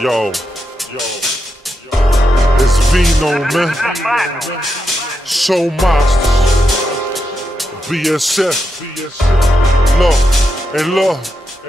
Yo, yo, it's Vino, man. Show Monsters, BSF. Look, and look,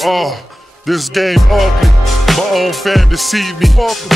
oh, this game ugly. My own fan deceived me.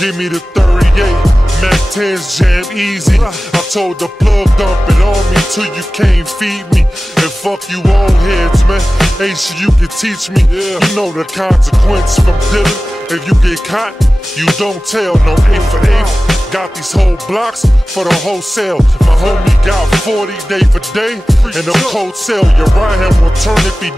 Give me the 38. Mac 10's jam easy. I told the plug dump it on me till you can't feed me. And fuck you old heads, man. Ain't shit you can teach me. You know the consequence from dealing. If you get caught, you don't tell. No eight for eight. Got these whole blocks for the wholesale. My homie got 40 day for day. And them cold sell. Your right hand will turn if he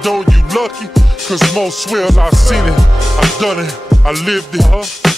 don't, you lucky. Cause most swear I seen it. I done it. I lived it.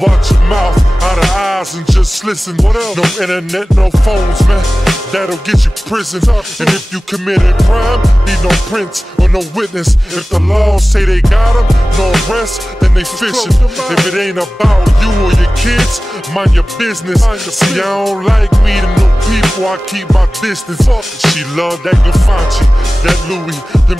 Watch your mouth, out of eyes, and just listen. What else? No internet, no phones, man. That'll get you prison. And if you commit a crime, need no prints or no witness. If the law say they got him, no arrest, then they fishing. If it ain't about you or your kids, mind your business. See, I don't like meeting no people, I keep my distance. She love that Gafanchi, that Louis, them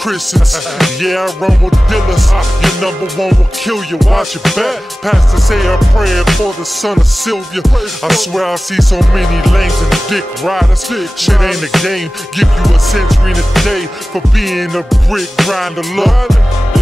Christians. Yeah, I run with dealers. Your number one will kill you. Watch your back. Pastor say a prayer for the son of Sylvia. I swear I see so many lanes and dick riders. Shit ain't a game. Give you a century in a day for being a brick grinder. Look,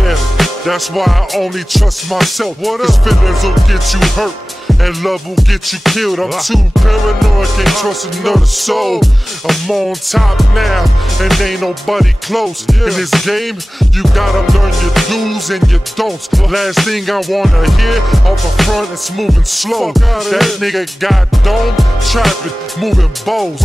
yeah, that's why I only trust myself. What Cause feelings will get you hurt and love will get you killed. I'm too paranoid, can't trust another soul. I'm on top now, and ain't nobody close. In this game, you gotta learn your do's and your don'ts. Last thing I wanna hear off the front is moving slow. That nigga got dome, trapping, moving bows.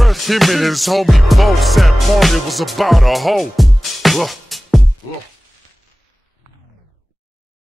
Him and his homie both sat party was about a hoe. Ugh. Ugh.